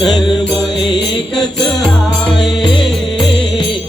धर्म एकच आहे.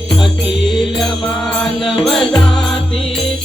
अखिल मानव जातीसाठी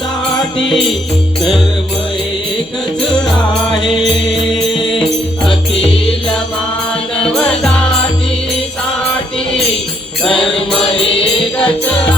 धर्म एकच आहे. अखिल मानव जातीसाठी धर्म एकच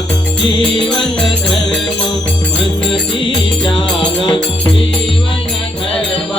जीवन धर्म म्हणती जाला जीवन धर्म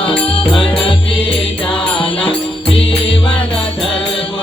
म्हणती जाना जीवन धर्म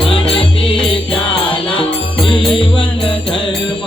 म्हणती जाना जीवन धर्म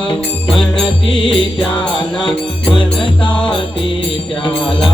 म्हणती जाना म्हणता ती त्याला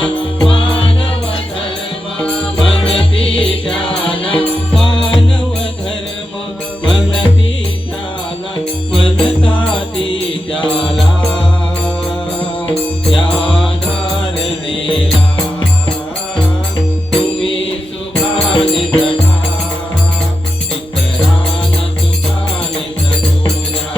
Thank you.